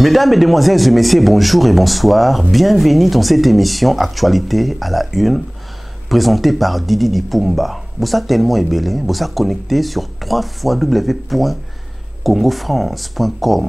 Mesdames, Mesdemoiselles et Messieurs, bonjour et bonsoir. Bienvenue dans cette émission Actualité à la Une, présentée par Didi Dipumba. Vous êtes tellement ébélé, vous êtes connecté sur www.congofrance.com.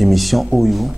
Émission Oyo,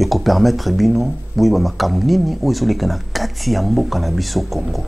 et ko permettre bino, boyeba makambo nini oyo ezoleka na kati ya mboka na biso Congo.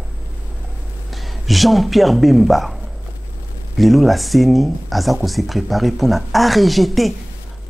Jean-Pierre Bemba, lelo la seni aza ko se préparer pour na rejeter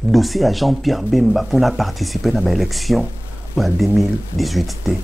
dossier à Jean-Pierre Bemba pour participer à l'élection en 2018 t.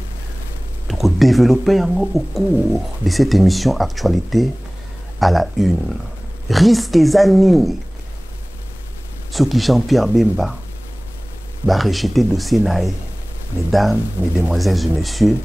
Donc développer au cours de cette émission actualité à la une. Risque eza nini soki Jean-Pierre Bemba va rejeter dossier na ye mesdames, mesdemoiselles et messieurs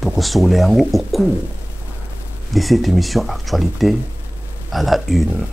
pour que yango au cours de cette émission actualité à la une.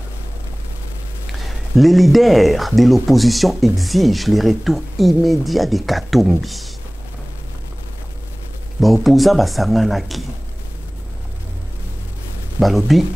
Les leaders de l'opposition exigent le retour immédiat de Katumbi.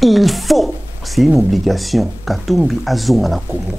Il faut, c'est une obligation, Katumbi azonga na Congo.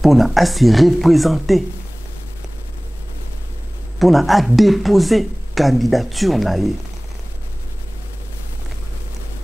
Pour à se représenter. Pour à déposer candidature na ye.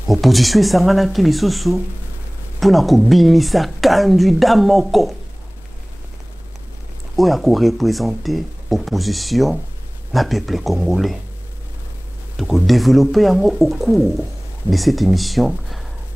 Opposition lisusu mpona kobimisa candidat moko. Oyo akorepresente opposition na peuple congolais. Tokodéveloppe yango au cours de cette émission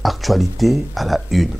actualité à la une.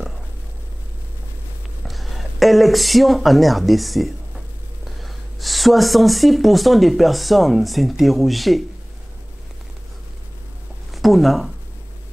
Élection en rdc 66% des personnes s'interrogeaient mpona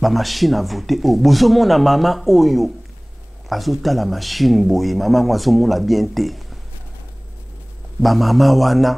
bamashine à voter oyo bozomona mama oyo azotala mashine boye. Mama yango azomona bien te. Bamama wana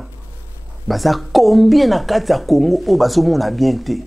baza combien na kati ya congo oyo bazomona bien te?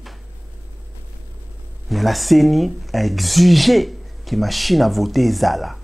Mais la seni a exigé que machine à voter ezala.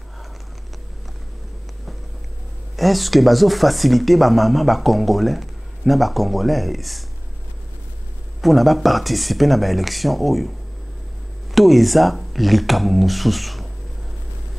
Est ce que bazofacilite bamama bacongolais na bacongolaise mpona baparticipe na baélection oyo? To eza likambo mosusu.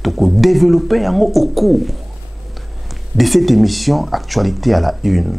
Tokodéveloppe yango au cours de cette émission actualité à la une.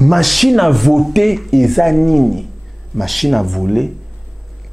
Machine à voter eza nini? Machine à voler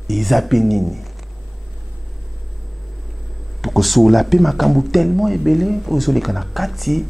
eza mpe nini? Tokosola mpe makambo tellement ebele oyo ezoleka na kati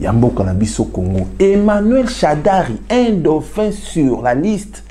ya congo. Emmanuel chadari un dauphin sur la liste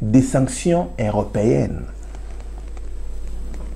des sanctions européennes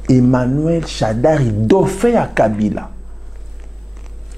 emmanuel chadari dauphin ya kabila.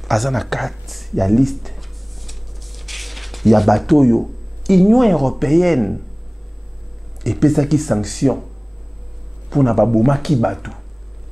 Aza na kati ya liste ya bato oyo union européenne epesaki sanction mpona babomaki bato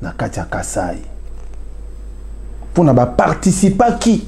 na kati ya kasai. Mpona baparticipaki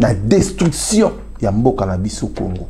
na destruction ya mboka na biso congo.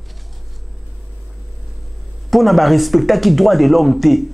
Mpona barespectaki droit de l'homme te.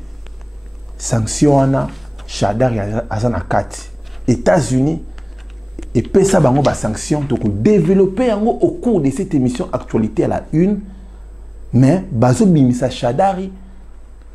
Sanction wana chadar aza na kati états-unis epesa bango basanction tokodéveloppe yango au cours de cette émission actualité à la une. Mais bazobimisa chadari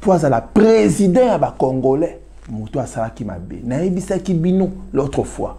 mpo azala président ya bacongolais moto asalaki mabe. Nayebisaki bino l'autre fois.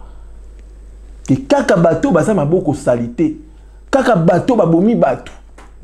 Ke kaka bato baza maboko sali te kaka bato babomi bato.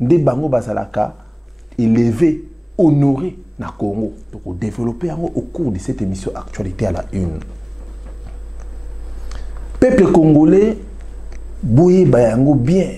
Nde bango bazalaka élevé honoré na Congo. Donc, on développer au cours de cette émission Actualité à la Une. Peuple congolais, boye bayango bien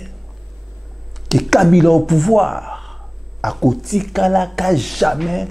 que Kabila au pouvoir à kotikalaka jamais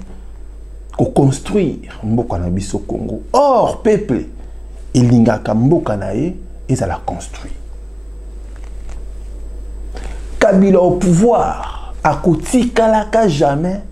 ko construire mboka na biso Congo. Or peuple ilingaka mboka na ye ezala construit. Kabila au pouvoir à kotikalaka jamais pour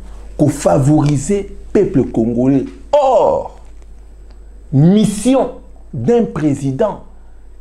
favoriser le peuple congolais. Or, mission d'un président,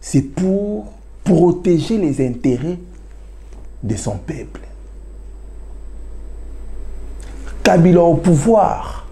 c'est pour protéger les intérêts de son peuple. Kabila au pouvoir,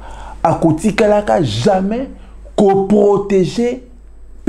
à côté Kalaka, jamais qu'au protéger le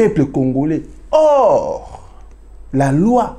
peuple congolais. Or, la loi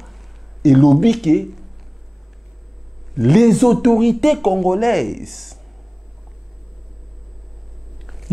est lobby que les autorités congolaises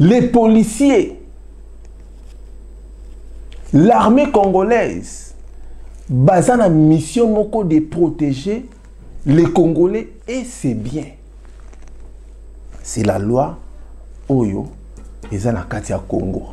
les policiers, l'armée congolaise baza na mission moko de protéger les congolais et c'est bien. C'est la loi oyo kati ya congo.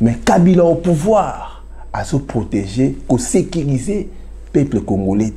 Mais kabila au pouvoir azoprotéger kosécuriser peuple congolais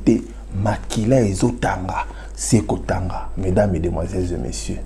makila ezotanga se kotanga mesdames et demoiselles et messieurs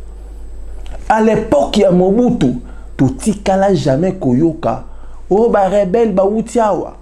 à l'époque ya mobutu totikala jamais koyoka. O oh, barebele bauti awa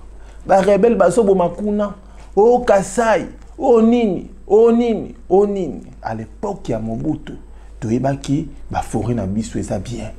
barebele bazoboma kuna o oh, kasai. O oh, nini. O nini. O nini. À l'époque ya mobutu. Toyebaki baforêt na biso eza bien.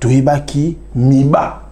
Toyebaki miba.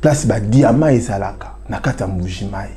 Place badiama ezalaka na kati ya mbujimai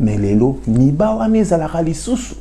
me lelo miba wana ezalaka lisusu.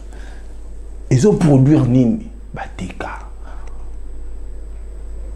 Ezoproduire nini? Bateka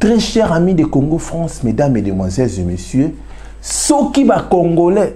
très cher ami de congo france mesdames et demoiselles et messieurs soki bacongolais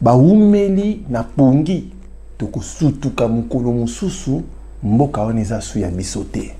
bawumeli na pongi tokosutuka mokolo mosusu mboka wana eza su ya biso te.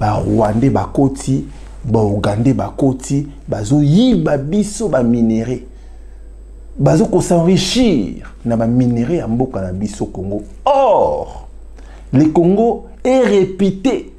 Barwandais bakoti baugandais bakoti bazoyiba biso baminere bazokosenrichir na baminere ya mboka na biso congo. Or le congo est réputé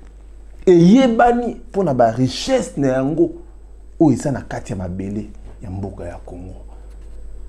eyebani mpona barichesse na yango oyo eza na kati ya mabele ya mboka ya congo.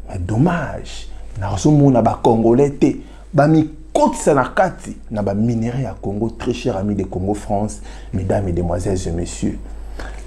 Mais dommage nazomona bacongolais te bamikotisa na kati na baminere ya congo très cher ami de congo france mesdames et demoiselles et messieurs.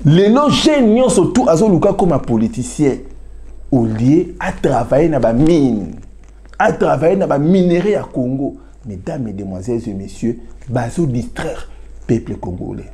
Lelo jeune nyonso tu azoluka koma politicien au lieu atravaille na bamine atravaille na baminere ya congo. Mesdames et demoiselles et messieurs bazodistraire peuple congolais.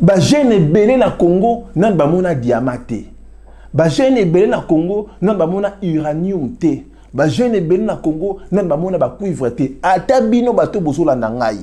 Bajeune ebele na congo nani bamona diama te bajeune ebele na congo nani bamona uranium te? Bajeune ebele na congo nani bamona bacuivre te? Ata bino bato bozolanda ngai.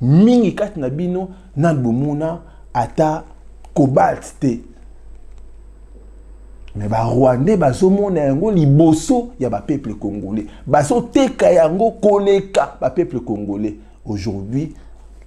Mingi kati na bino nani bomona ata cobalt te. Me barwandais bazomona yango liboso ya bapeuple congolais. Bazoteka yango koleka bapeuple congolais aujourd'hui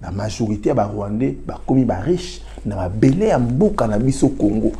la majorité ya barwandais bakomi bariche na mabele ya mboka na biso congo.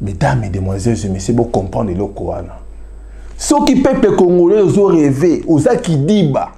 Mesdames et demoiselles et messieurs bocomprendre eloko wana soki peuple congolais ozoreve oza kidiba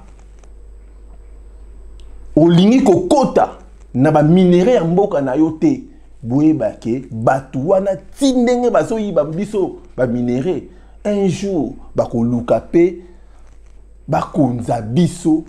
olingi kokota na baminere ya mboka na yo te boyeba ke bato wana ti ndenge bazoyiba biso un jour bakoluka mpe bakonza biso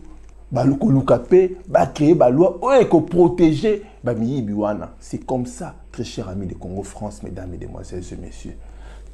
bakoluka mpe bacreye baloi oyo ekoprotege bamiyibi wana c'est comme ça très cher ami de congo france mesdames et demoiselles et messieurs.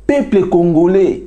Peuple congolais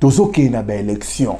tozokende na baélection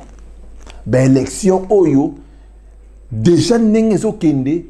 baélection oyo déjà ndenge ezokende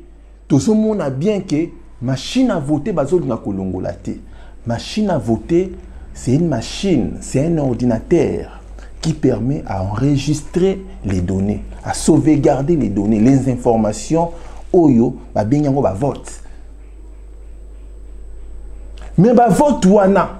tozomona bien ke machine à voter bazolinga kolongola te. Machine à voter c'est une machine c'est un ordinateur qui permet à enregistrer les données à sauvegarder les données les informations. Oyo babengi yango bavote me bavote wana.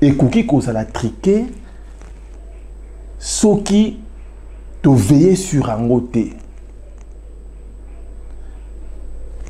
Ekoki kozala trike soki toveye sur yango te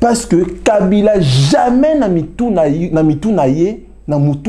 parce que kabila jamais na mitu na, ye na mutu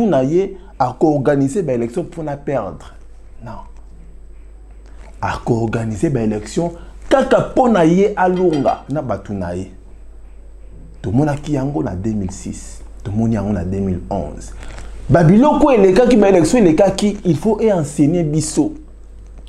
na ye akoorganize baélection mpona perdre non. Akoorganize baélection kaka mpo na ye alonga na bato na ye. Tomonaki yango na 2006 tomoni yango na 2011 babiloko elekaki baélection elekaki il faut enseigner biso.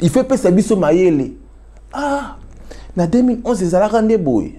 Il faut epesa biso mayele. Ah na 2011 ezalaka nde boye?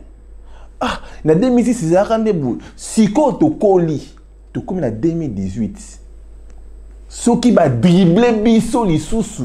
Ah na 2006 ezalaka nde boye? Sikoyo tokoli. Tokomi na 2018 soki badrible biso lisusu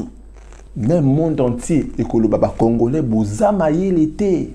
même monde entier ekoloba bacongolais boza mayele te.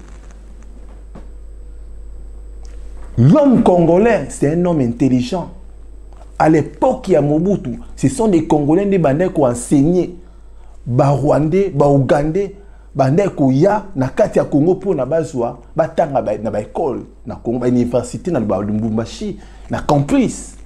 L'homme congolais c'est un homme intelligent. À l'époque ya mobutu ce sont des congolais nde bandai koenseigner. Barwandais baougandais bandai koya na kati ya congo mpona bazwa batanga na baekole na congo bauniversité na lubumbashi na campus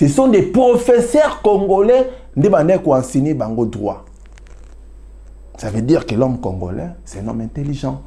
ce sont des professeurs congolais. Nde bandai koenseigner bango droit. Ça veut dire que l'homme congolais c'est un homme intelligent.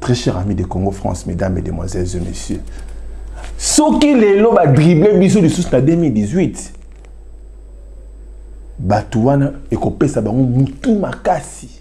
Très cher ami de Congo France mesdames et demoiselles et messieurs. Soki lelo badrible biso lisusu na 2018 bato wana ekopesa bango mutu makasi.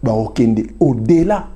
Bakokende au-delà.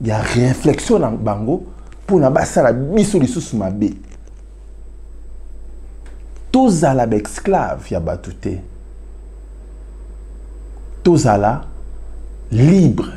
Ya réflexion na bango mpona basala biso lisusu mabe. Tozala baesclave ya bato te. Tozala libre.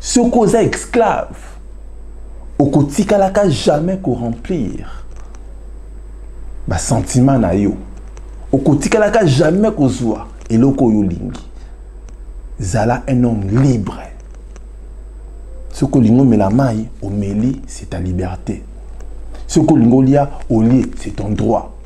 Soki oza esclave okotikalaka jamais koremplir basentiment na yo. Okotikalaka jamais kozwa eloko oyo olingi. Zala un homme libre soki olingi omela mai omeli c'est ta liberté. Soki olingi olia olie c'est ton droit.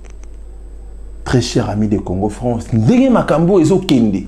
Très cher ami de congo france ndenge makambo ezokende.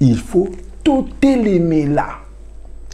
Il faut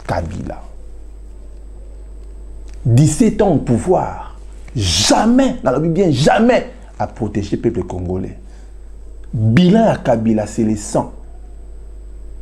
kabila. 17 ans au pouvoir. Jamais nalobi bien jamais à protéger le peuple congolais. Bilan à kabila c'est le sang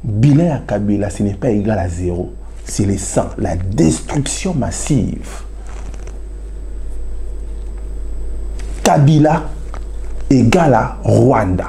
bilan à kabila ce n'est pas égal à zéro c'est le sang la destruction massive. Kabila égale à rwanda.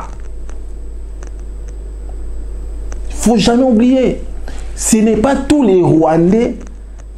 Il faut jamais oublier ce n'est pas tous les rwandais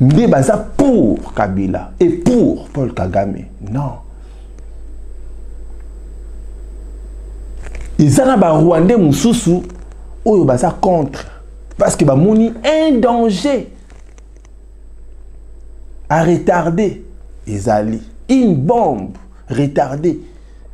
nde baza pour kabila et pour paul kagame. Non. Eza na barwandais mosusu oyo baza contre. Parce que bamoni un danger à retarder ezali. Une bombe retardée.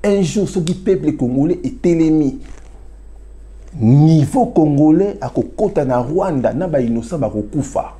Un jour soki peuple congolais etelemi niveau congolais akokɔta na rwanda na bainnocent bakokufa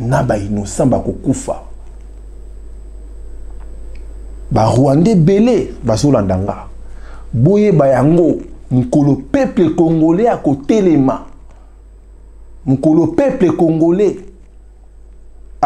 na bainnocent bakokufa barwanda ebele bazolanda nga boyeba yango mokolo peuple congolais akotelema mokolo peuple congolais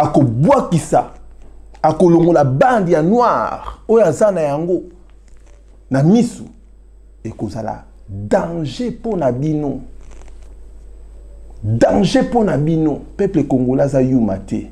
akobwakisa akolongola bande ya noire oyo aza na yango na misu ekozala danger mpo na bino. Danger mpo na bino. Peuple congolais aza yuma te.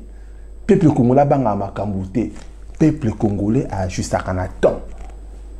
Peuple congolais abangaka makambo te. Peuple congolais ajustaka na temps.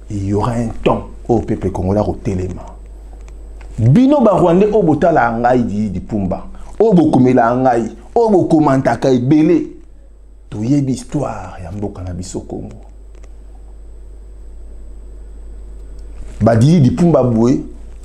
Il y aura un temps oyo peuple congolais akotelema. Bino barwandais oyo botalaka ngai didi pumba oyo bokomela ngai oyo bokomantaka ebele. Toyebi histoire ya mboka na biso congo badidi dipumba boye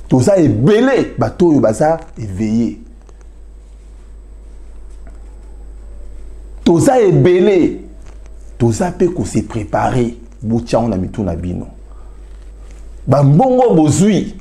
toza ebele bato oyo baza eveye toza ebele toza mpe kose prépare botyango na mitu na bino. Bambongo bozwi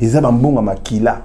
eza bambongo ya makila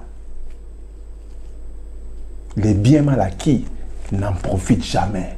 les biens mal acquis n'en profitent jamais.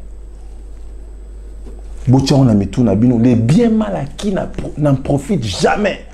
Les biens mal acquis n'en profitent jamais.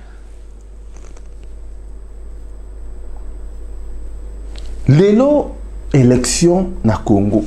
Lelo élection na congo.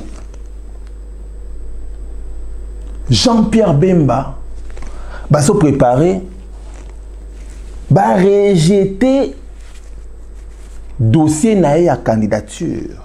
Jean-pierre bemba bazoprépare barejete dossier na ye ya candidature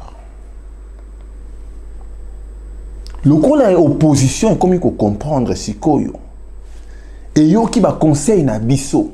lokola opposition ekomi kocomprendre sikoyo eyoki baconseil na biso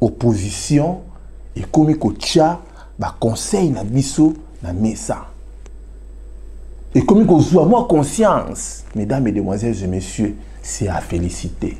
opposition ekomi kotya baconseil na biso na mesa. Ekomi kozwa mwa conscience mesdames et demoiselles et messieurs c'est à féliciter.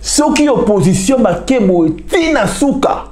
Soki opposition bake boye ntina suka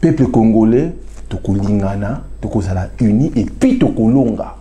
peuple congolais tokolingana tokozala uni epuis tokolonga.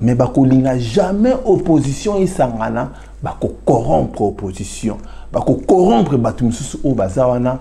Mais bakolinga jamais opposition esangana bakocorrompre opposition. Bakocorrompre bato mosusu oyo baza wana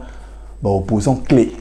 baopposant clé.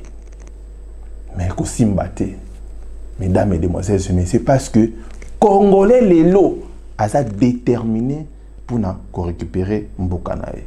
Mais ekosimba te. Mesdames et demoiselles et messieurs parce que congolais lelo aza déterminé mpona korécupérer mboka na ye.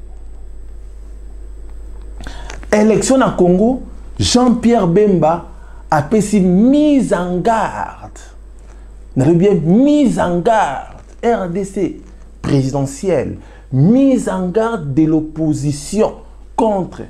Élection na congo jean-pierre bemba apesi mise en garde. Nalobi bien mise en garde rdc présidentielle mise en garde de l'opposition contre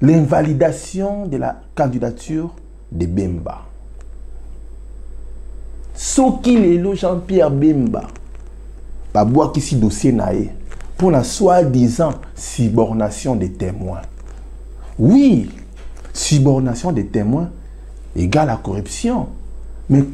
l'invalidation de la candidature de bemba. Soki lelo jean-pierre bemba babwakisi dossier na ye pour la soi-disant subornation des témoins. Oui subornation des témoins égale à corruption. Mais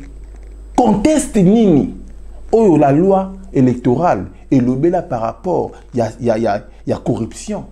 conteste nini. Oyo la loi électorale elobela par rapport ya, ya, ya, ya corruption.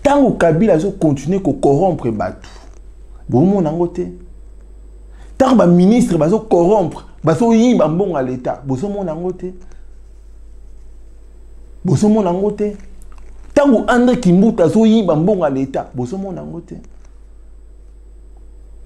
Ntango kabila azokontinue kocorrompre bato bomona yango te ntango baministre bazocorrompre bazoyiba mbongo ya leta bozomona yango te bozomona yango te ntango andre kimbuta azoyiba mbongo ya leta bozomona yango te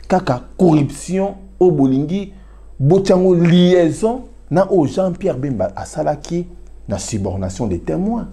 kaka corruption oyo bolingi botiango liaison na oyo jean pierre bemba asalaki na subornation des témoins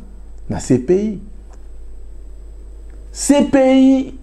na cpi cpi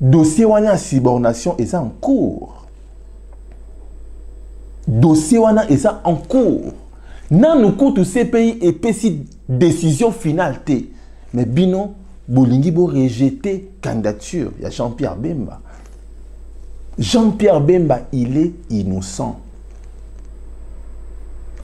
dossier wana ya subornation eza en cours. Dossier wana eza en cours. Nanu kutu cpi epesi décision finale te. Mais bino bolingi borejete candidature ya jean pierre bemba jean pierre bemba il est innocent.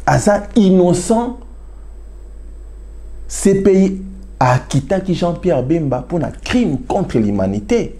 Aza innocent cpi akitaki jean-pierre bemba mpona crime contre l'humanité.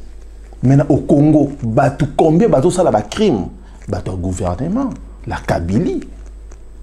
Maintenant au congo bato combien bazosala bacrime bato ya gouvernement la kabili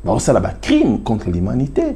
bazosala bacrime contre l'humanité.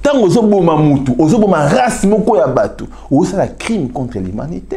Ntango ozoboma mutu ozoboma race moko ya bato ozosala crime contre l'humanité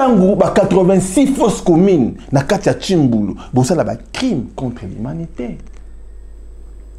ntango ba 86 fausses communes na kati ya chimbulu bosala bacrime contre l'humanité.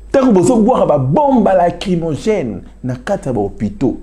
Ntango bozobwaka babomba lacrymogène na kati ya bahôpitaux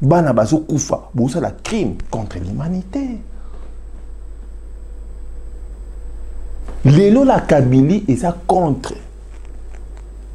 bana bazokufa bozosala crime contre l'humanité. Lelo la kabili eza contre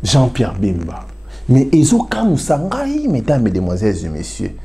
jean-pierre bemba. Mais ezokamusa ngai mesdames et demoiselles et messieurs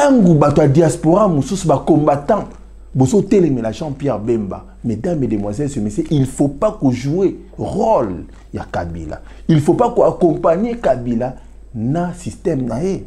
ntango bato diaspora mosusu bacombattant bozotelemela jean-pierre bemba. Mesdames et demoiselles et messieurs il faut pas kojouer rôle ya kabila. Il faut pas koaccompagner kabila na système na ye.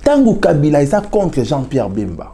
Ntango kabila eza contre jean-pierre bemba.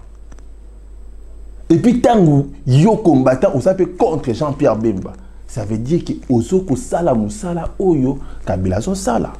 Epuis ntango yo combattant oza mpe contre jean-pierre bemba. Ça veut dire ke ozo kosala mosala oyo kabila azosala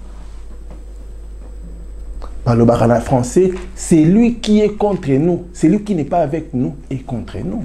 balobaka na français c'est lui qui est contre nous. Celui qui n'est pas avec nous est contre nous.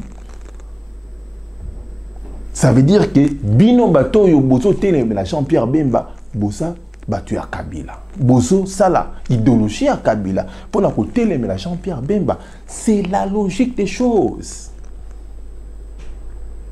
Ça veut dire que bino bato oyo bozotelemela jean-pierre bemba. Boza bato ya kabila. Bozosala idéologie ya kabila. Mpona kotelemela jean-pierre bemba. C'est la logique des choses.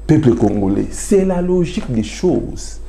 Peuple congolais c'est la logique des choses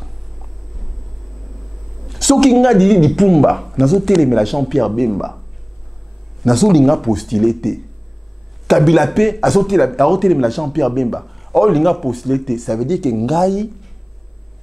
soki nga dili lipumba nazotelemela jean-pierre bemba. Nazolinga postule te. Kabila mpe azotelemela jean-pierre bemba. Olinga postule te ça veut dire ke ngai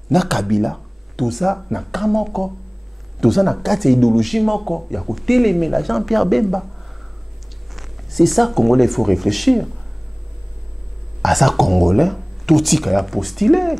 na kabila toza na ka moko. Toza na kati ya idéologie moko ya kotelemela jean-pierre bemba. C'est ça congolais il faut réfléchir. Aza congolais totika ya postule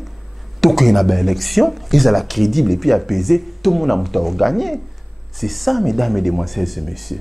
tokende na baélection ezala crédible epuis apaisé tomona moto aoganye c'est ça mesdames et demoiselles et messieurs.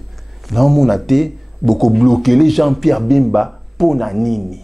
Naomona te bokoblokele jean-pierre bemba mpo na nini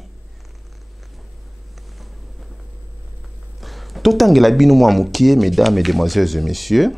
totangela bino mwa mesdames et et messieurs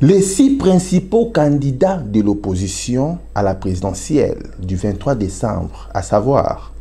les six principaux candidats de l'opposition à la présidentielle du 23 décembre à savoir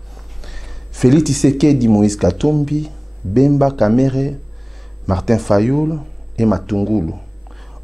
Félix Tshisekedi Moïse Katumbi, Bemba Kamere, Martin Fayoul et Matungulu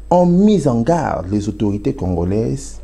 ont mis en garde les autorités congolaises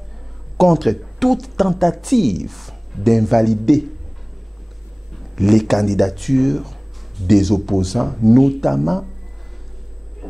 contre toute tentative d'invalider les candidatures des opposants, notamment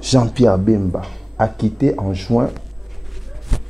Jean-Pierre Bemba, acquitté en juin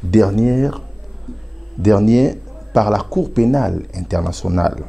dernier, dernier par la Cour pénale internationale.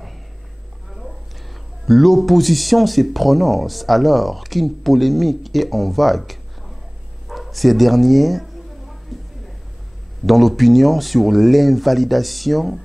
L'opposition se prononce alors qu'une polémique est en vague. Ces derniers, dans l'opinion sur l'invalidation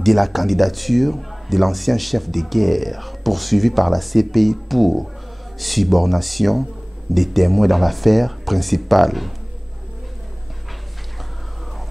de la candidature de l'ancien chef de guerre poursuivi par la CPI pour subornation des témoins dans l'affaire principale.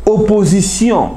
Opposition,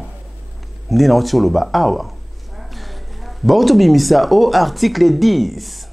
baotobimisa o article 10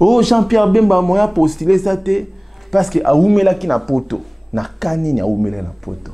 o jean-pierre bemba moya postule eza te parce que awumelaki na poto na ka nini awumelaki na poto.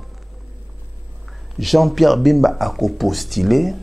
Jean-pierre bemba akopostule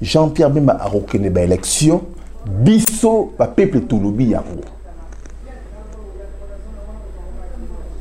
jean-pierre bemba akokende baélection biso bapeuple tolobi yango.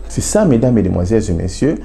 C'est ça mesdames et demoiselles et messieurs.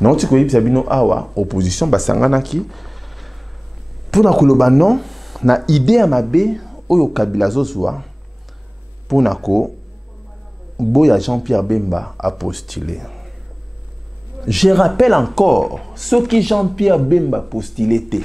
Nauti koyebisa bino awa opposition basanganaki mpona koloba non na ide ya mabe oyo kabila azozwa mpona koboya jean-pierre bemba apostule je rappelle encore soki jean-pierre bemba postule te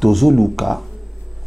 tozoluka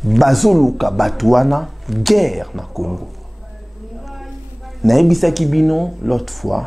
bazoluka bato wana guerre na congo. Nayebisaki bino l'autre fois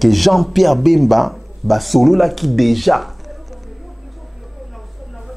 que jean-pierre bemba basololaki déjà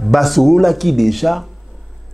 basololaki déjà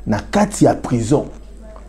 na kati ya prison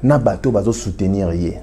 na bato bazosoutenir ye.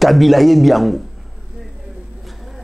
Kabila yebi yango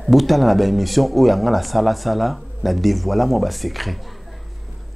botala na baémission oyo yanga nasalasala na dévoila mwa basecret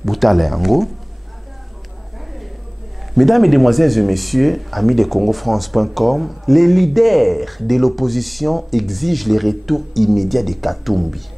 botala yango. Mesdames, Mesdemoiselles et Messieurs, amis de CongoFrance.com, les leaders de l'opposition exigent le retour immédiat de Katumbi,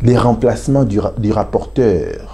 les remplacements du rapporteur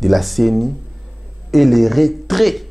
de la CENI et les retraits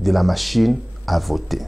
de la machine à voter.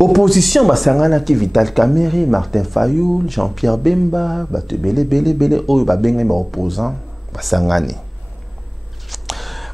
Opposition basanganaki Vital Kameri, Martin Fayoul, Jean-Pierre Bemba, bato bele bele oyo babengami ba opposant basangani.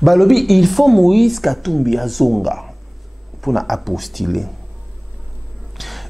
balobi il faut moïse katumbi azonga mpona apostile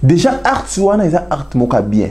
déjà art wana art moko ya bien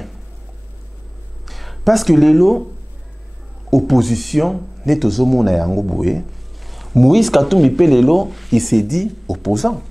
parce que lelo opposition nde tozomona yango boye. Moïse katumbi mpe il s'est dit opposant.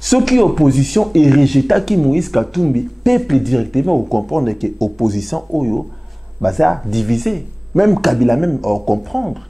Soki opposition erejetaki moïse katumbi peuple directement ocomprendre ke opposition oyo baza divisé. Même kabila même comprendre.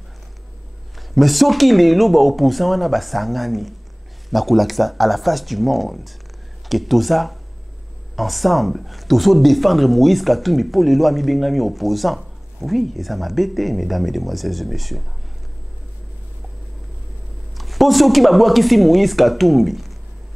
Mais soki lelo baopposant wana basangani na kolakisa à la face du monde ke toza ensemble. Tozodéfendre moïse katumbi mpo lelo amibengami opposant. Oui eza mabe te mesdames et et messieurs. Mpo soki babwakisi moïse katumbi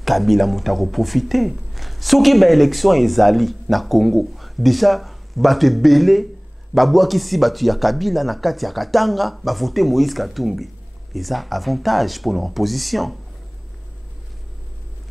kabila moto akoprofite soki baélection ezali na congo. Déjà bato ebele babwakisi bato ya kabila na kati ya katanga bavote moïse katumbi eza avantage mpo na opposition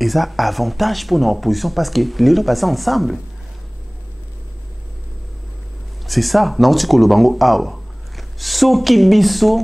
eza avantage mpo na opposition parce que lelo baza ensemble. C'est ça. Nauti koloba yango awa soki biso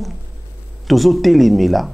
tozotelemela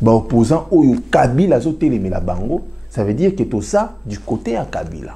baopposant oyo kabila azotelemela bango ça veut dire que toza du côté ya kabila.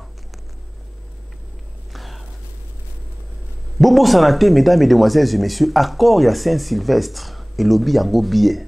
Bobosana te mesdames et demoiselles et messieurs accord ya saint sylvestre elobi yango bie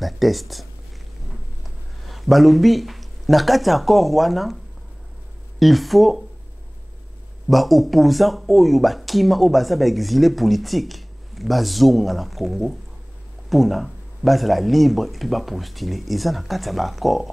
na test balobi na kati ya accord wana il faut baopposant oyo bakima oyo baza baexilé politique bazonga na congo mpona bazala libre epuis bapostule eza na kati ya baaccord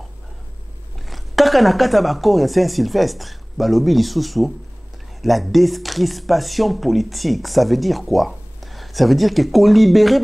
kaka na kati ya baaccord ya saint sylvestre balobi lisusu la décrispation politique, ça veut dire quoi? Ça veut dire que qu'on libérer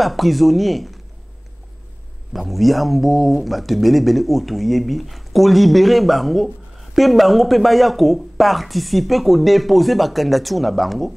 les prisonniers, bamuyambo batebele bele oto yebi qu'on libérer bango. Pe bango pe baya ko participer ko déposer ba candidature na bango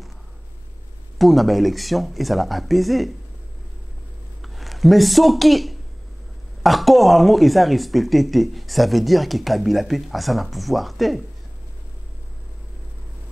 pour na ba élection et ça l'a apaisé. Mais ce qui accord yango eza respecté te ça veut dire que kabila pe asa na pouvoir te.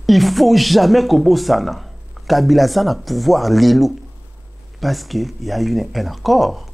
Il faut jamais kobosana kabila aza na pouvoir lelo parce que il y a eu un accord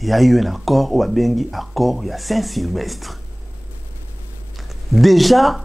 il y a eu un accord oyo babengi accord ya saint sylvestre déjà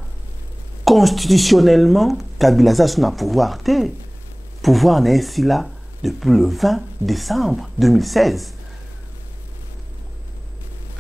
constitutionnellement kabila aza so na pouvoir te pouvoir na esila depuis le 20 décembre 2016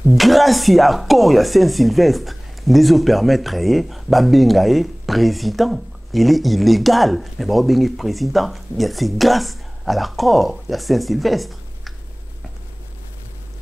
grâce ya accord ya saint sylvestre nde ezopermettre ye babenga ye président. Il est illégal mais baobengi président. C'est grâce à l'accord ya saint sylvestre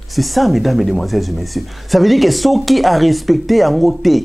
c'est ça mesdames et demoiselles et messieurs ça veut dire que soki arespecte yango te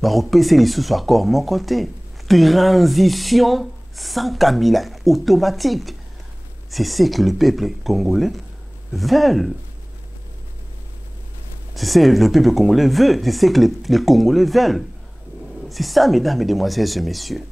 bakopesa lisusu accord moko te transition sans Kabila, automatique. C'est ce que le peuple congolais veut. C'est ce que le peuple congolais veut. C'est ce que les, les Congolais veulent. C'est ça, mesdames, mesdemoiselles et messieurs.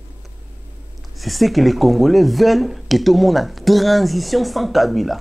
C'est ce que les Congolais veulent, que tout le monde a transition sans Kabila.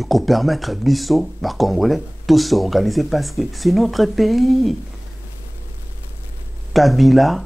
Les Congolais, de s'organiser parce que c'est notre pays. Kabila,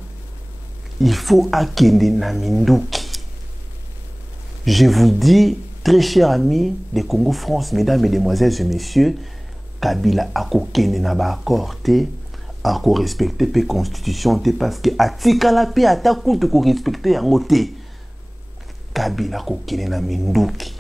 il faut akende na minduki. Je vous dis, très chers amis de Congo France, mesdames, mesdemoiselles et messieurs, Kabila akokende na ba accord te, ako respecter pe constitution parce que atikala pe ata kutu ko respecter yango te. Kabila akokende na minduki.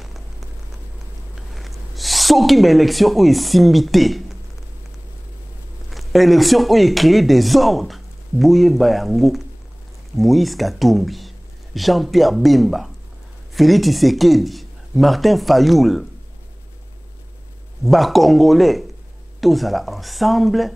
Soki ba élection oyo esimbi te. Élection oyo des ordres. Boyeba yango. Moïse Katumbi, Jean-Pierre Bemba, Félix Tshisekedi, Martin Fayoul, Congolais, tous à ensemble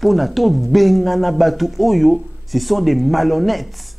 pour na to bengana batu oyo, ce sont des malhonnêtes.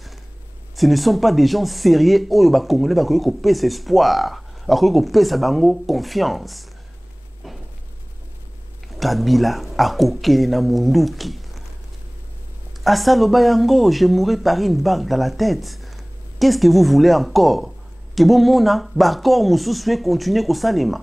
Ce ne sont pas des gens sérieux oyo ba Congolais ba ko pèse espoir, ba ko pèse bango confiance. Kabila akokene na munduki. Asaloba yango, je mourrai par une balle dans la tête. Qu'est-ce que vous voulez encore? Que bon mona, bakor moussousoué continue au salima.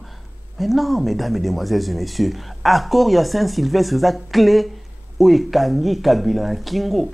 Mais non, mesdames, et et messieurs, accord ya Saint-Sylvestre, ça clé o ekangi kabila na kingo.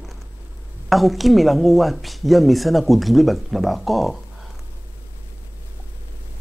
akokimela yango wapi? Ya mesana kodrible bato na baaccord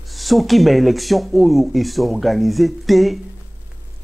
soki baélection oyo esorganize te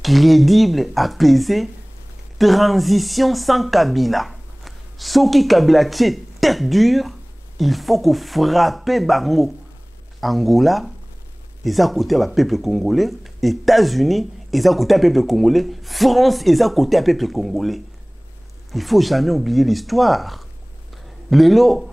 crédible apaisé transition sans Kabila. Soki Kabila tie tête dure, il faut qu'on frappe bango. Angola, ils à côté du peuple congolais, États-Unis, ils à côté du peuple congolais, France, ils à côté du peuple congolais. Il faut jamais oublier l'histoire. Lelo,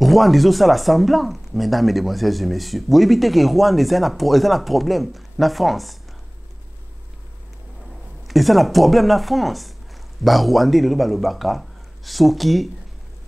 Rwanda, ils ont ça semblant, mesdames, et messieurs. Vous évitez que Rwanda, ils ont un problème en France. Et c'est le problème la France. Bah, Rwandais, le balobaka, soki,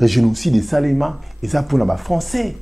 génocide de Salema, et ça pour les Français.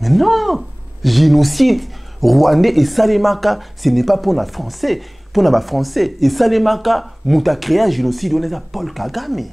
Mais non, génocide Rwandais et Salemaka, ce n'est pas pour les Français. Pour les Français. Et Salemaka, mouta créé un génocide, est à Paul Kagame.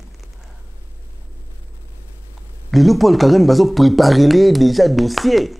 Le Paul Kagame va préparer déjà dossier.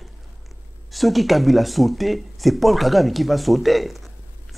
Qui Kabila sauté, c'est Paul Kagame qui va sauter.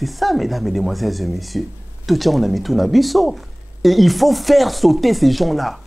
C'est ça, mesdames, mesdemoiselles et messieurs. Tout ça, on a mis tout dans Et il faut faire sauter ces gens-là.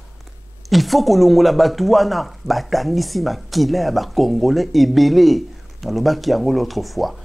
Il faut que l'ongola batouana, batangisi makila ba congolais et belé. Dans le bas qui l'autre fois.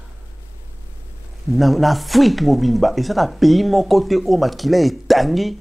En Afrique mobimba, et ça, dans pays mon côté où makila est tangi,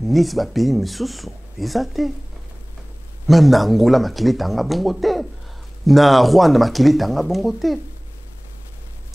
ni ba pays misusu. Exacté. Même dans Angola, makila tanga bongote. Na Rwanda, makila tanga bongote.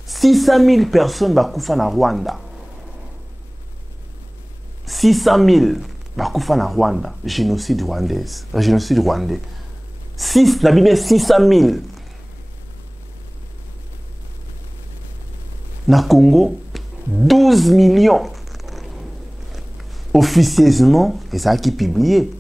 600 000 personnes bakufa na Rwanda. 600 000 bakufa na Rwanda, génocide rwandaise, génocide rwandais. 6 na Bible 600 000. Na Congo 12 millions. Officieusement, qui publié.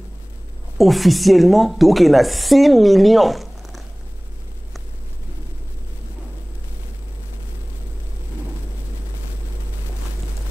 Officiellement, donc il y a 6 millions.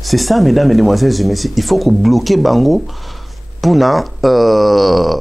C'est ça, mesdames, mesdemoiselles et messieurs. Il faut que bloquer Bango pour na euh,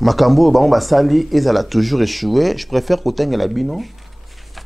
makambo bango basali ezala toujours échoué. Je préfère que la bino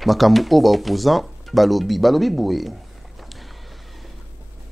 makambo ba opposant balobi balobi boye.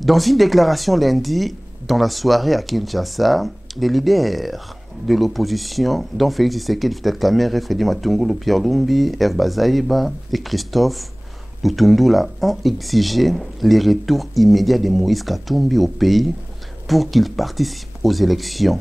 Dans une déclaration lundi dans la soirée à Kinshasa, les leaders de l'opposition, dont Félix Tshisekedi, Vital Kamerhe, Freddy Matungulu, Pierre Lumbi, Eve Bazaïba et Christophe Lutundula ont exigé le retour immédiat de Moïse Katumbi au pays pour qu'il participe aux élections.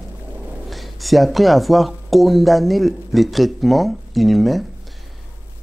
C'est après avoir condamné les traitements inhumains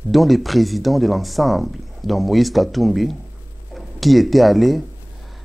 dont les présidents de l'ensemble, dont Moïse Katumbi, qui étaient allés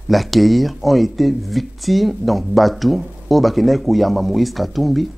l'accueillir, ont été victimes donc Batu, au Kouyama Moïse Katumbi,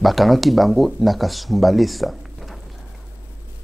Bakangaki Bango Nakasumbalesa,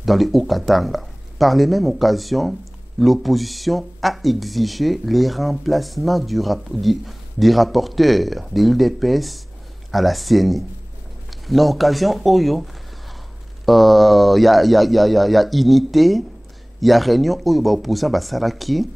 dans les Hauts-Katanga. Par les mêmes occasions, l'opposition a exigé les remplacements du, du, rapporteur de l'UDPS à la CENI na occasion oyo euh, ya, ya, ya, ya, ya unité ya réunion oyo baopposant basalaki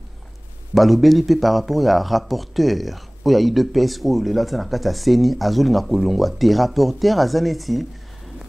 balobeli mpe par rapport ya rapporteur oyo ya idps oyo lelo aza na kati ya seni azolinga kolongwa te rapporteur aza neti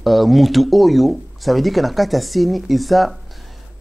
uh, mutu oyo ça veut dire que na kati ya seni eza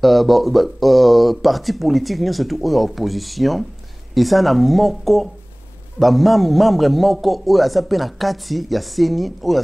uh, ba, ba, uh, parti politique nyonso tu oyo ya opposition eza na moko bamembre moko oyo aza mpe na kati ya seni oyo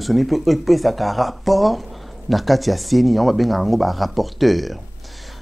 seni rapport na kati ya seni yango babengaka yango barapporteur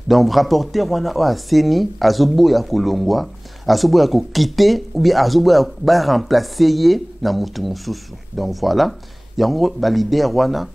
donc rapporteur wana oyo aseni azoboya kolongwa azoboya kokite ou bien azoboya baremplace ye na mutu mosusu. Donc voilà. Yango balider wana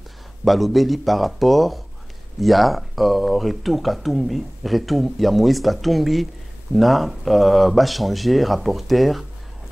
balobeli par rapport ya uh, retour katumbi retour ya moïse katumbi na uh, bachanger rapporteur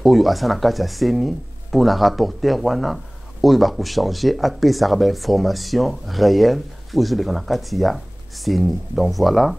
oyo aza na kati ya seni mpona rapporteur wana oyo bakochange apesaka bainformation réelle oyo ezoleka na kati ya seni. Donc voilà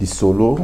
lisolo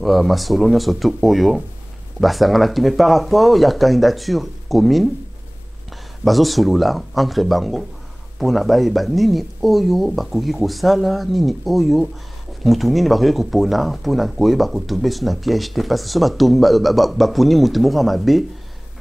uh, masolo nyonso tu oyo basanganaki mais par rapport ya candidature commune bazosolola entre bango mpona bayeba nini oyo bakoki kosala nini oyo mutu nini bakoki kopona mpona koyeba kotombe so na piège te. Parce que so baponi mutu moko ya mabe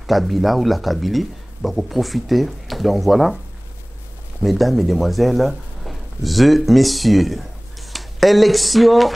kabila ou la kabili bakoprofite. Donc voilà mesdames mesdemoiselles et messieurs élection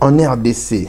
en RDC «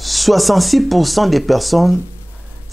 66% des personnes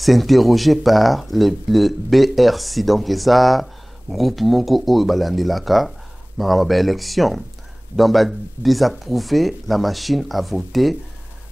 s'interrogeaient par le, BRC, donc ça, groupe Moko Oyo Balandelaka, ma élection. Donc, bah, désapprouver la machine à voter.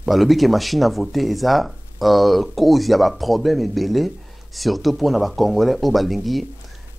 Le but que machine à voter, ça, euh, cause, il y a un problème belé, surtout pour les Congolais, au Balingi,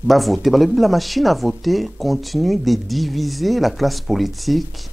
voter. Le but la machine à voter continue de diviser la classe politique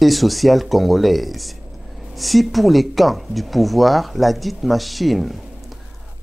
et sociale congolaise. Si pour les camps du pouvoir, la dite machine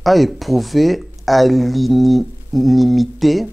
a éprouvé à l'inimité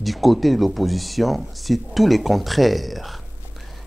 du côté de l'opposition, c'est tout le contraire.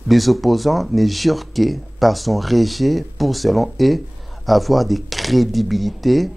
Les opposants ne jurent que par son rejet pour, selon eux, avoir des crédibilités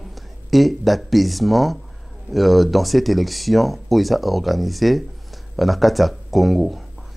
et d'apaisement euh, dans cette élection où ils ont organisé en Akata Congo.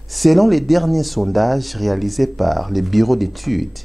Selon les derniers sondages réalisés par le Bureau d'études,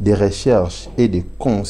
des recherches et des, cons,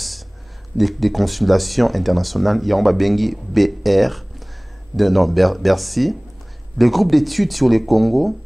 des, consultations internationales, Yamba Bengi BR, de non, Bercy, le groupe d'études sur le Congo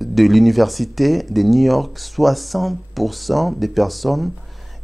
de l'Université de New York, 60% des personnes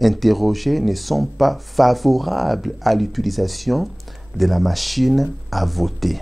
interrogées ne sont pas favorables à l'utilisation de la machine à voter.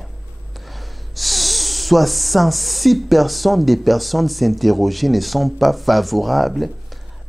66 personnes des personnes s'interrogées ne sont pas favorables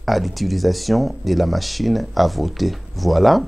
à l'utilisation de la machine à voter. Voilà.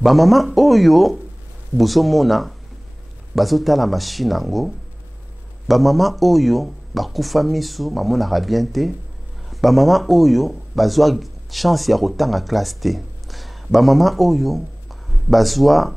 Ba maman oyo bozomona bazotala machine yango. Bamama oyo bakufa miso bamonaka bien te. Bamama oyo bazwa chance ya kotanga classe te. Bamama oyo bazwa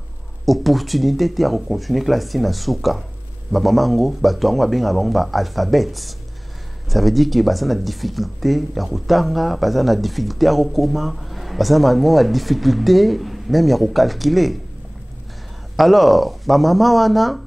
opportunité te ya kocontinue classe te na suka. Bamama yango bato yango babengaka bango baalphabet ça veut dire que baza na difficulté ya kotanga baza na difficulté ya kokoma baza na mwa difficulté même ya kocalcule alors bamama wana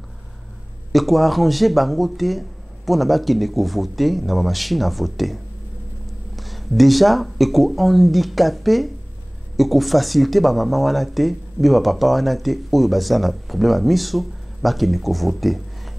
ekoarrange bango te mpona bakende kovote na bamashine à voter. Déjà ekohandicapé ekofacilité bamama wana te mpe bapapa wana te oyo baza na problème ya miso bakende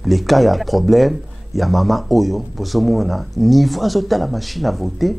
le cas ya problème ya mama oyo bozomona niveau azotala machine à voter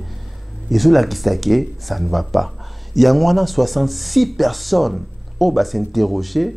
ezolakisa ke ça ne va pas. Yango wana 66 personnes oyo basinterroge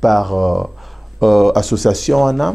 par euh, euh, association wana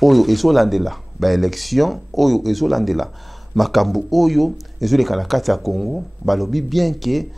oyo ezolandela baélection oyo ezolandela. Makambo oyo ezoleka na kati ya congo balobi bien ke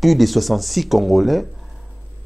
plus de 66 congolais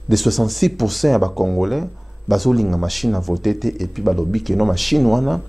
de 66 ya bacongolais bazolinga machine à voter te et puis balobi ke no machine wana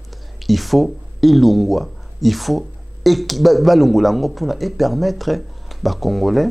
il faut elongwa il faut balongola yango mpona epermettre bacongolais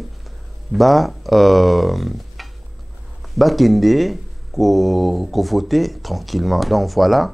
ba euh, bakende kovote ko tranquillement donc voilà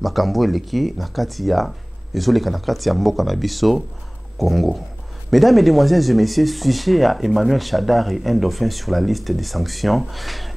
makambo eleki na ya ezoleka na ya mboka na biso Congo. Mesdames, Mesdemoiselles et Messieurs, sujet à Emmanuel Chadari, un dauphin sur la liste des sanctions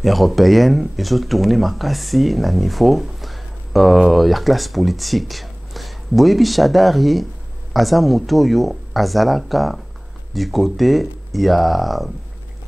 européennes, ils ont tourné ma casse à niveau euh, la classe politique. Boyebi Chadari, Aza Mutoyo, Azalaka, du côté, il y a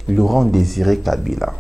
Laurent Désiré Kabila.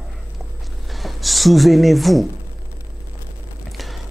Souvenez-vous,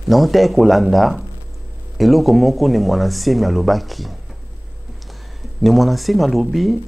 le Kolanda, eloko moko ne mwana nsemi alobaki ne mwana nsemi alobi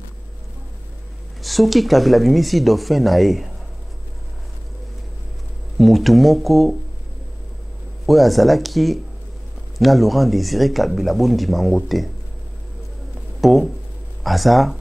soki kabila abimisi dauphin na ye mutu moko oyo azalaki na laurent désiré kabila bondima yango te. Mpo aza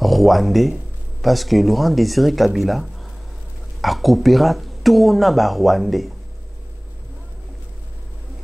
rwandais parce que laurent désiré kabila akopera to na barwandais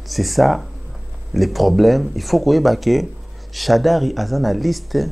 c'est ça les problèmes il faut koyeba ke shadari aza na liste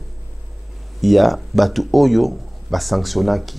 ya bato oyo basanctionnaki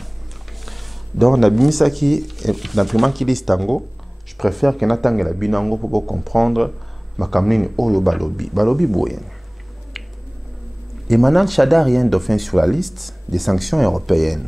donc nabimisaki naprimaki liste yango je préfère ke natangela bino yango mpo bocomprendre makambo nini oyo balobi balobi boye Emmanuel Chadari est un dauphin sur la liste des sanctions européennes.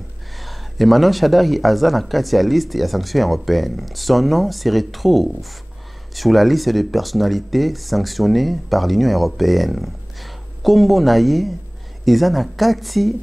Emmanuel Chadari aza na kati ya liste ya sanctions européennes. Son nom se retrouve sur la liste de personnalités sanctionnées par l'Union européenne. Kombo na ye eza na kati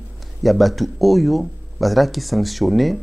ya bato oyo bazalaki sanctionné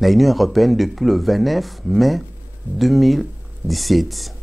na Union européenne depuis le 29 mai 2017.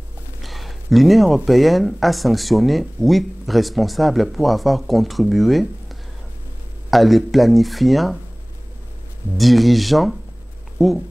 L'Union européenne a sanctionné huit responsables pour avoir contribué à les planifiants, dirigeants ou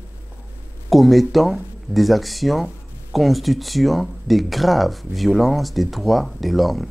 commettant des actions constituant des graves violences des droits de l'homme.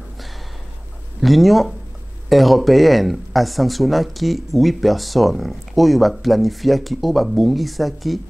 L'Union européenne a sanctionné qui? Huit personnes. Oyo baplanifiaki oyo babongisaki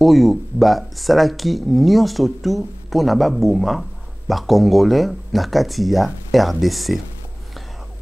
oyo basalaki nyonso tu mpona baboma bacongolais na kati ya rdc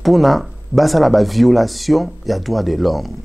mpona basala baviolation ya droit de l'homme.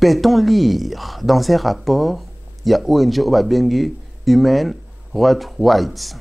Peut-on lire dans ces rapports ya ong oyo babengi human rights rights?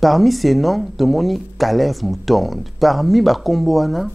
Parmi ces noms tomoni calef mutonde parmi bakombo wana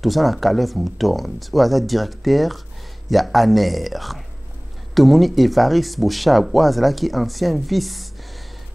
toza na calef mutonde oyo aza directeur ya aner. Tomoni evaris boshab oyo azalaki ancien vice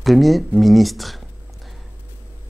premier ministre.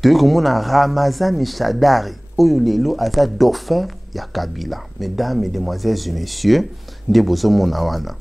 Toyei komona ramazani shadari oyo lelo aza dauphin ya kabila. Mesdames mesdemoiselles et messieurs nde bozomona wana.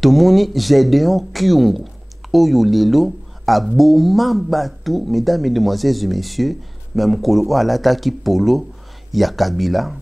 Tomoni gedeon kiungu oyo lelo aboma bato mesdames mesdemoiselles et messieurs me mokolo oyo alataki polo ya kabila.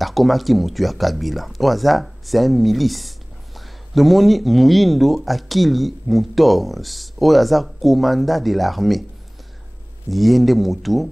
Akomaki motu ya kabila. Oyo aza c'est un milice. Tomoni muyindo akili mutos oyo aza commandant de l'armée. Ye nde motu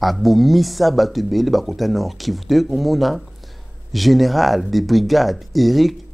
abomisa bato ebele bakota nord kivu. Toyei général de brigade eric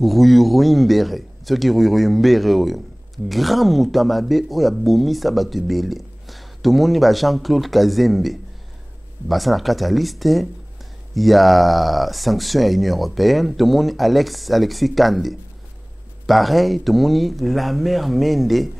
ruiruimbere soki ruiruimbere oyo grand moto ya mabe oyo abomisa bato ebele. Tomoni ba jean claude kazembe baza na kati ya liste ya sanction ya union européenne. Tomoni alex alexis kande. Pareil tomoni la mère mende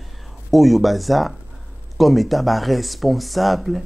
oyo baza comme état baresponsable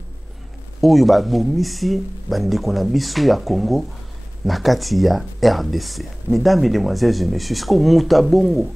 oyo babomisi bandeko na biso ya congo na kati ya rdc mesdames et demoiselles et messieurs sikoyo moto abongo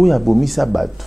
oyo abomisa bato.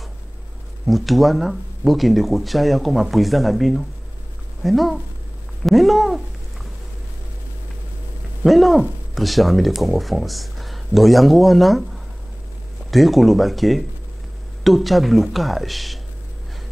Motu wana bokende kotya ya koma président na bino. Mais non. Mais non. Mais non très cher ami de congo france. Donc yango wana toyei koloba ke totya blocage.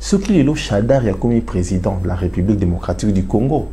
Soki lelo shadar akomi président de la république démocratique du congo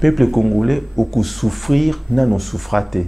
peuple congolais okosouffrir nano souffra te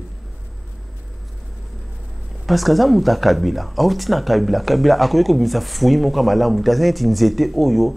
parce que aza moto ya kabila auti na kabila kabila akoki kobimisa fui moko ya malamu. Te aza neti nzete oyo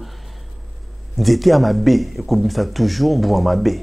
nzete ya mabe ekobimisa toujours mbuma mabe.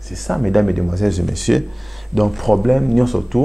C'est ça mesdames et demoiselles et messieurs. Donc problème nyonso tu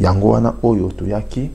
yango wana oyo toyaki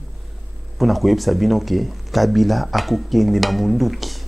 mpona koyebisa bino ke kabila akokende na monduki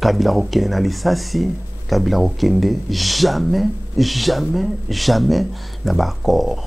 kabila akokende na lisasi kabila akokende jamais jamais jamais na baaccord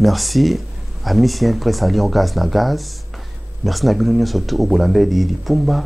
merci amisi presse allion gaz na gaz. Merci na bino nyonso tu oyo bolanda edeyedi pumba.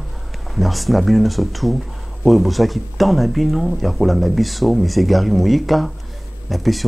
Merci na bino nyonso tu oyo bozwaki temps na bino ya kolanda biso monsieur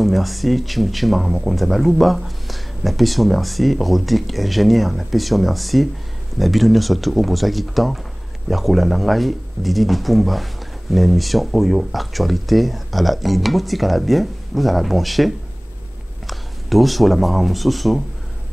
merci chimuchimanga mokonzi ya baluba. Napesi merci rodic ingénieur. Napesi yo merci na bino nyonso te oyo bozwaki ya didi lipumba na émission oyo actualité à la une. Botikala bien bozala branché tosola makambo mosusu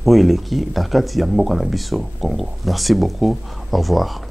oyo eleki na kati ya mboka na biso congo. Merci beaucoup. Au revoir